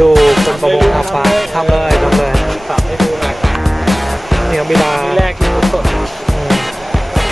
ดูคนประมงทำปลาทำเลยทำเลยสับให้ดูหน่อยเนี่ยเวลาทีแรกที่สด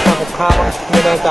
ทำกับข้าวไม่แน่ใจ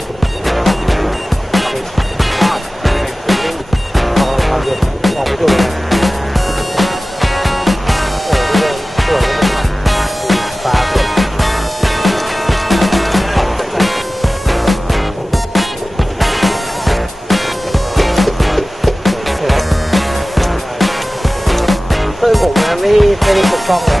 เพื่อนผมนะไม่ไม่ได้ปกป้องเลย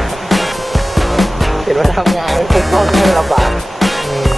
เห็นว่าทำงานปกป้องให้ลำบากอืม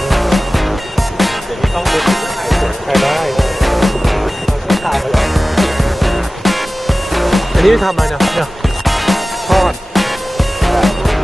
เดี๋ยวนี้ต้องดูถ่ายสวยใช้ได้เราต้องถ่ายไปเลยอันนี้ทำอะไรเนี่ยเนี่ยทอด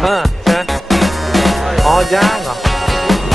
อ่าใช่ไหมอ๋อย่างเหรอ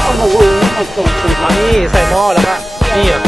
โอ้โหหมดส่งสุดอ๋อนี่ใส่หม้อแล้วก็นี่อะ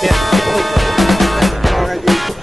เนี่ย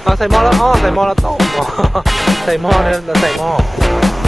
เอาใส่หม้อแล้วอ๋อใส่หม้อแล้วต้มอ๋อใส่หม้อแล้วแล้วใส่หม้อ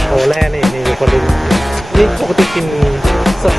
โอ้แร่นี่นี่มีคนดูนี่ปกติกิน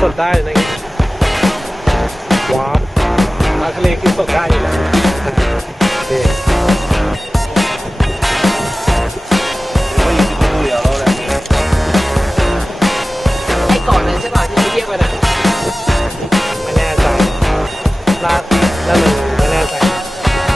สดๆได้เลยนะว้าวปลาทะเลกินสดได้อยู่แล้วเด็ไอ้ก่อนนั้นใช่ป่ะที่เรียกไปนะไม่แน่ใจลาดแล้วเลยไม่แน่ใจ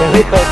ยังไม่เคย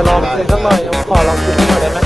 จะลองกินสักหน่อยขอลองกินสักหน่อยได้ไหม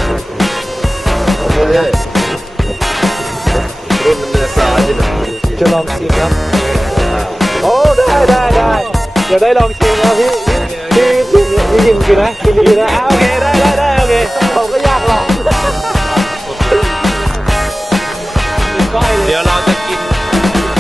รุ่นเนื้อซาจินะจะลองชิมครับโอ้ได้ได้ได้เดี๋ยวได้ลองชิมครับพี่พี่พี่พี่กินกินไหมกินกินนะอะโอเคได้ได้ได้โอเคผมก็อยากลองเป็นก้อยเลยเดี๋ยวเราจะกิน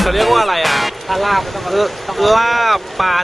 เขาเรียกว่าอะไรอะถ้าลาบมันต้องเอาต้องเอาลาบปลา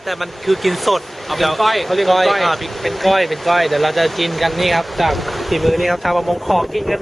แต่มันคือกินสดเอาเป็นก้อยเขาเรียกก้ว่าอยก้อยอ่าเป็นก้อยเป็นก้อยเดี๋ยวเราจะกินกันนี่ครับ จากฝีมือนี่ครับชาวประมงขอกินกัน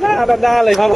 หน้าด้านๆเลยครับ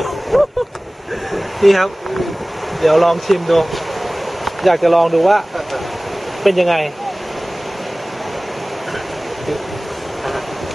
นี่ครับ เดี๋ยวลองชิมดู อยากจะลองดูว่า เป็นยังไง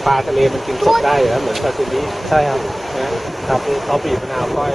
ปลาทะเลมันกินสดได้อยู่แล้วเหมือนซาซิมิใช่ครับนะครับเขาบีบมะนาวก้อย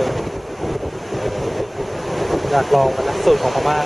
อยากลองมันนะสูตรของพม่า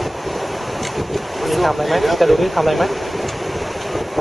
นี่ทำอะไรไหมจะดูกนี่ทำอะไรไหม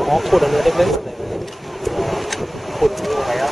อ๋อขุดเอาเนื้อเล็กๆขุดลงไปครับ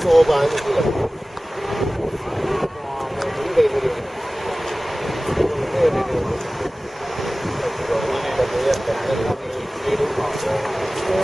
โซบายนี่คืออะไร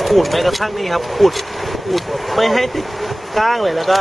ขูดแม้กระทั่งนี่ครับขูดขูดไม่ให้ติด ก้างเลยแล้วก็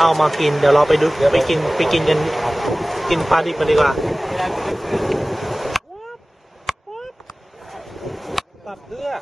เอามากินเดี๋ยวเราไปดูไปกินไปกินกันกินปลาดิบกันดีกว่าตัดเลือด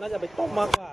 น่าจะไปต้มมากกว่า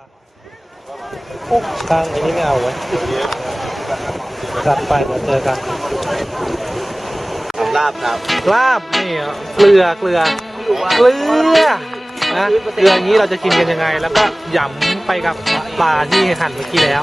โอ้ก้างอันนี้ไม่เอาไว้จัดไปเดี๋ยวเจอกันทำลาบครับลาบนี่อะเกลือเกลือเกลือ นะเกลืออย่างนี้เราจะกินกันยังไง แล้วก็หยำไปกับปลาที่หั่นเมื่อกี้แล้ว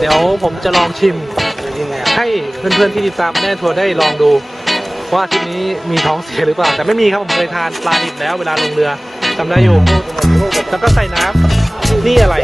เดี๋ยวผมจะลองชิม ให้เพื่อนๆที่ติดตามแน่ทัวร์ได้ลองดูว่าอาทิตย์นี้มีท้องเสียหรือเปล่า แต่ไม่มีครับผมเคยทานปลาดิบแล้วเวลาลงเรือจำได้อยู่ แล้วก็ใส่น้ำนี่อะไร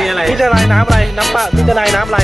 นี่อะไรพี่จะลายน้ำอะไรน้ำปลาพี่จะลายน้ำอะไร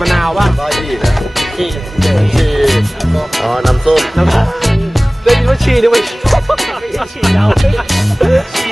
มะนาวป่ะก็ยี่นะขี้ชีอ๋อ น้ำส้มน้ำส้มได้ยิน ว่าฉี่ด้วยฉี่เอา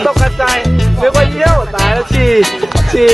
ตกกระจายเรียกว่าเยี่ยวตายแล้วฉี่ฉี่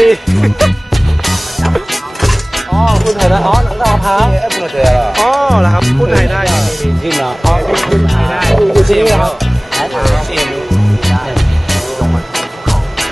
อ๋อคุณเห็นนะอ๋อน้ำมะพร้าวเอ๊ะเป็นอะไรอะอ๋อเหรอครับพูดไทยได้นี่นี่ที่เนาะอ๋อพูดไทยได้อยู่ที่นี่ครับ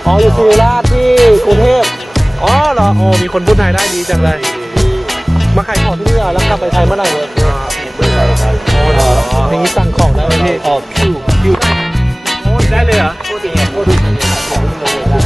อ๋ออยู่ศิริราชที่กรุงเทพอ๋อเหรอโอ้มีคนพูดไทยได้ดีจังเลย มาขายของที่นี่แล้วกลับไปไทยเมื่อไหร่เลย อเหรออย่างนี้สั่งของได้ไหมพี่ออกคิวคิวโอ้ได้เลยเหรอ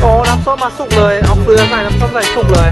โอ้น้ำส้มมาสุกเลย เอาเกลือใส่น้ำส้มใส่สุกเลย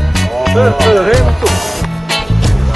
เออเออเฮ้ยมันสุก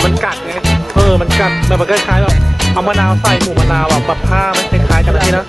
มันกัดไงเออมันกัดแบบมันคล้ายๆแบบเอามะนาวใส่หมูมะนาวแบบแบบผ้าไหมคล้ายๆกันนะพี่นะ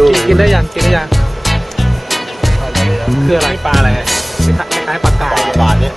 ดูกินกินได้ยังกินได้ยังคืออะไรปลาอะไรคล้ายๆปลากายบาทเนี่ย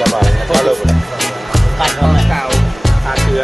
จะบาทเนี่ยก็เริ่มเลยตัดเข้ามาเก่าปลาเกลือ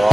อ๋อ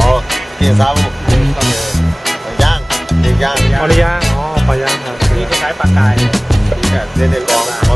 กินซ้ำย่างเด็กย่างปลาย่างอ๋อปลาย่างครับนี่คล้ายๆปลากายเนี่ยเล่นในกองเขา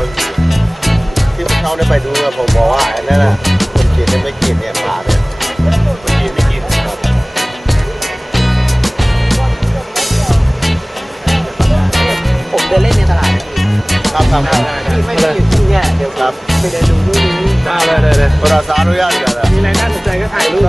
ที่เขาได้ไปดูอะผมบอกว่าไอ้นั่นน่ะคนกินเนี่ยไม่กินเนี่ย ครับครับครับที่ไม่ได้อยู่ที่เนี่ยเดี๋ยวครับไปเดินดูนู่นนี่ได้เลยเลยเลยภาษาอนุญาตกันนะมีอะไรน่าสนใจก็ถ่ายรูป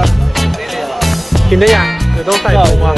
กินได้ยังหรือต้องใส่ปรุงอะ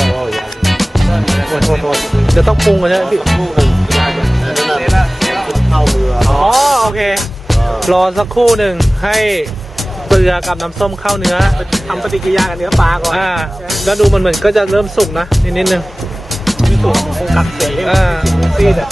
โทษโทษโทษเดี๋ยวต้องปรุงกันใช่ไหมพี่นั่นน่ะเข้าเรืออ๋อโอเค รอสักครู่หนึ่งให้เกลือกับน้ำส้มเข้าเนื้อทำปฏิกิริยากับเนื้อปลาก่อนอ่าแล้วดูมันเหมือนก็จะเริ่มสุกนะนิดนิดนึงมีสูตรคงกัดสีให้อ่าซีดอะ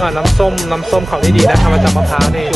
อ่าน้ำส้มน้ำส้มเขานี่ดีนะทำมาจากมะพร้าวนี่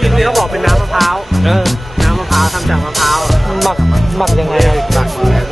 ที่นี่เขาบอกเป็นน้ำมะพร้าวเออน้ำมะพร้าวทำจากมะพร้าวหมักหมักยังไงอะหมัก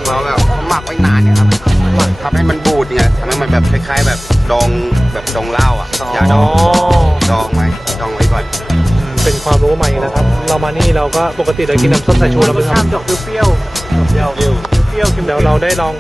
เราแบบหมักไว้นานเนี่ยครับหมักทำให้มันบูดเนี่ยทำให้มันแบบคล้ายๆ แบบดองแบบดองเหล้าอะอย่าดอ๋อองดองไว้ดองไว้ก่อนอืมเป็นความรู้ใหม่นะครับ เรามานี่เราก็ปกติเรากินน้ำส้มสายชูเรารไม่สทชาติดอกเปรี้ยวๆเปรี้ยวเร็วเปรี้ยวำเดี๋ยวเราได้ลอง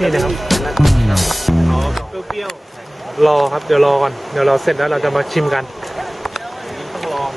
นี่นะครับ เปรี้ยวรอครับ เดี๋ยวรอก่อน เดี๋ยวเราเสร็จแล้วเราจะมาชิมกัน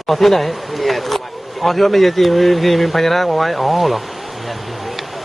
เอาที่ไหน เนี่ยทุกวันอ๋อที่ว่ามีเยจีมีมีมีพญานาคมาไว้ อ๋อเหรอ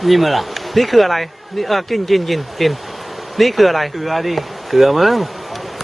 นี่มันล่ะนี่คืออะไร นี่เออกินกินกินกิน นี่คืออะไร เกลือดิเกลือมั้ง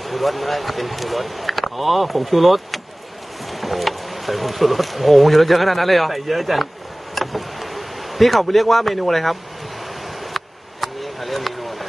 ชูรสนะเป็นชูรสอ๋อผงชูรสใส่ผงชูรสโอ้โหผงชูรสเยอะขนาดนั้นเลยเหรอ ใส่เยอะจังนี่เขาเรียกว่าเมนูอะไรครับ อันนี้เขาเรียกเมนูอะไร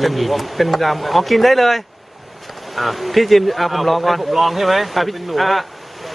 เป็นเป็นยำอ๋อกินได้เลย อะพี่จิมอะผมลองก่อนผมลองใช่ไหมอะพี่เป็นหนูอะ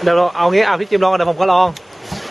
เดี๋ยวเราเอางี้อะพี่จิมลองก่อนเดี๋ยวผมก็ลอง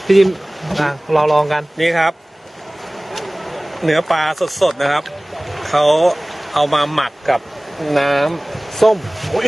พี่จิมอะลองลองกัน นี่ครับ เนื้อปลาสดๆนะครับ เขาเอามาหมักกับน้ำส้มอุ้ย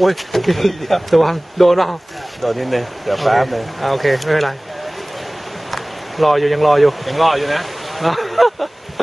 อุ้ยระวังโดนเราโดนนิดนึงเดี๋ยวแป๊บนึงอะโอเคไม่เป็นไร รออยู่ยังรออยู่ยังรออยู่นะ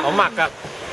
เขาหมักกับ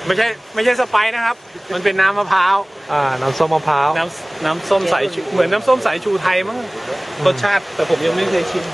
ไม่ใช่ไม่ใช่สไปซ์นะครับ มันเป็นน้ำมะพร้าวอ่า น้ำส้มมะพร้าว น้ำน้ำส้มสายชูเหมือนน้ำส้มสายชูไทยมั้งรสชาติ แต่ผมยังไม่เคยชิม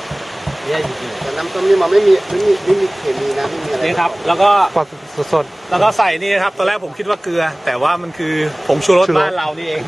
แต่น้ำส้มนี่มันไม่มีไม่มีไม่มีเคมีนะไม่มีอะไรนี่ครับ แล้วก็ปลาสดแล้วก็ใส่นี่นะครับ ตอนแรกผมคิดว่าเกลือ แต่ว่ามันคือผงชูรสชูรส บ้านเรานี่เอง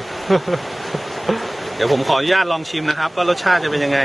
ๆเดี๋ยวผมขออนุญาตลองชิมนะครับ ว่ารสชาติจะเป็นยังไง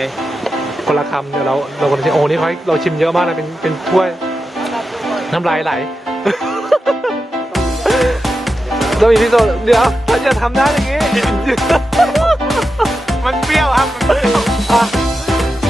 คนละคำเดี๋ยวเราเราคนละชิมโอ้นี่เขาให้เราชิมเยอะมากเลยเป็นเป็นถ้วยน้ำลายไหล เรามีพี่โซเดี๋ยวเราจะทำได้อย่างนี้มันเปรี้ยวครับมันเปรี้ยวอะ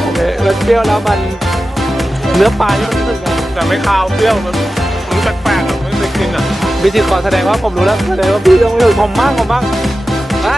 โอเคแล้วเปรี้ยวแล้วมันเนื้อปลาที่มันรู้สึกไงแต่ไม่คาวเปรี้ยวมันมันแปลกๆอะไม่เคยกินอะวิธีกรแสดงว่าผมรู้แล้วแสดงว่าพี่ต้องไม่ถูกผมมั่งผมมั่งอะ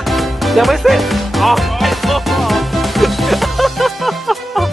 ยังไม่เสร็จอ๋อ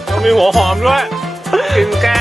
ต้องมีหัวหอมด้วยกินแก้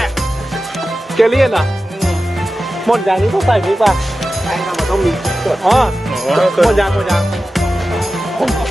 แกเลี่ยนเหรอะหมดยางนี้ต้องใส่พริกป่ะใช่ครับมันต้ องมีสดอ๋ออ๋อคือหมดยางหมดยาง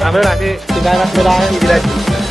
อ่าไม่เป็นไรพี่กินได้ไหมไม่ได้ไม่ได้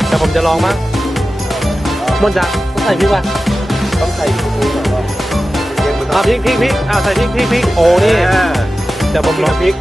แต่ผมจะลองมั้งหมดยางต้องใส่พริกป่ะต้องใส่พริกก่อนว่าเย็นมันอ่าพริกพริกพริกอ่าใส่พริกพริกพริกโอ้นี่เดี๋ยวผมลองพริก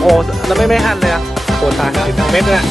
โอ้แล้วไม่ไม่หั่นเลยอะโอ้ตายแล้วเม็ดเนี่ย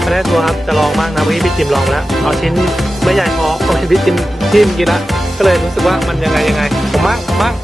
ไม่ได้ตัวครับจะลองบ้างนะเมื่อกี้พี่จิมลองไปแล้วเอาชิ้น ไม่ใหญ่พอผมเห็นพี่จิมชิมกินละก็เลยรู้สึกว่ามันยังไงยังไง ผมมั่งผมมั่ง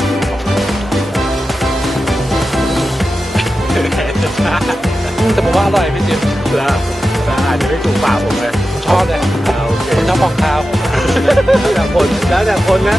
อืมแต่ผมว่าอร่อยพี่จิมแล้วอาจจะไม่ถูกปากผมเลยชอบเลยโอเคผมชอบของคาวแล้วแต่คนแล้วแต่คนนะ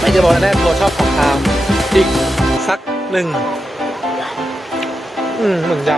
ไม่จะบอกแน่ตัวชอบของคาว อีกสักหนึ่งอืมเหมือนย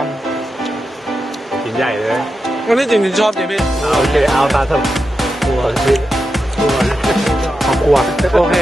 กินใหญ่เลยำวันนี้จริงๆชอบจริงพี่โอเคเอาตาสม ของกลัวโอเค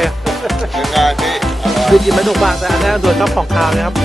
ยังไงพี่อร่อยพี่จิมไม่ถูกปากแต่อันนี้ตัวชอบของคาวนะครับ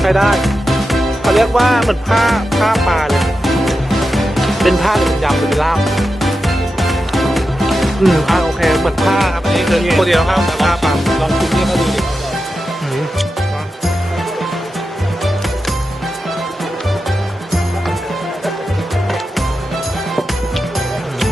ใช้ได้เขาเรียกว่าเหมือนผ้าผ้าปลาเลยเป็นผ้าหรือเป็นยำหรือเป็นลาบอืมอ่าโอเคเหมือนผ้าครับอันนี้คือปกติเราผ้าผ้าปลาลองกินนี่เขาดูดิ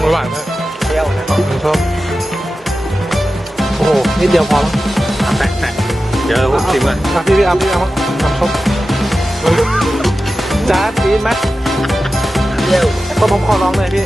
อืมอร่อยมากเปรี้ยวนะผมชอบโอ้โหนิดเดียวพอแล้วแตะแตะเดี๋ยวผมชิมก่อนอะพี่พี่เอาพี่เอาน้ำส้มจ้าดีไหมเปรี้ยวก็ผมขอร้องเลยพี่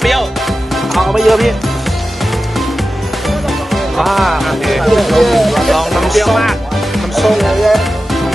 เปรี้ยว เอาเอาไม่เยอะพี่อ่าโอเคลองน้ำส้มมาก น้ำส้ม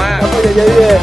มากก็เยอะๆเลย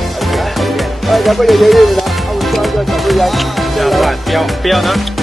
เออแล้วก็เยอะๆเลยนะเอาช้อนก็จับไปยังเดี๋ยวหวานเปรี้ยว เปรี้ยวเนอะ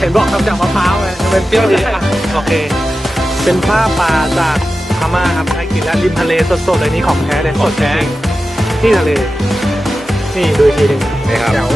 เห็นบอกทำจากมะพร้าวไงจะเป็นเปรี้ยวดีอะโอเค เป็นผ้าป่าจากพม่าครับใช้กินแล้วริมทะเลสดๆเลยนี่ของแท้เลยสดแท้ที่ทะเล นี่ดูอีกทีหนึ่งนี่ครับ เดี๋ยว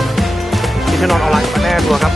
พี่พนนท์เอาไลน์มาแน่ตัวครับ